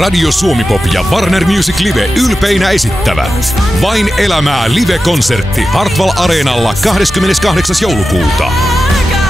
Radio Suomipop ja Warner Music Live ylpeinä esittävät Vain elämää live-konsertti Hartwall Areenalla 28. joulukuuta.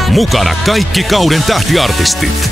Mukana kaikki kauden tähtiartistit.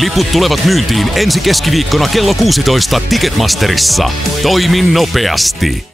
Liput tulevat myyntiin ensi keskiviikkona kello 16 Ticketmasterissa. toimin nopeasti.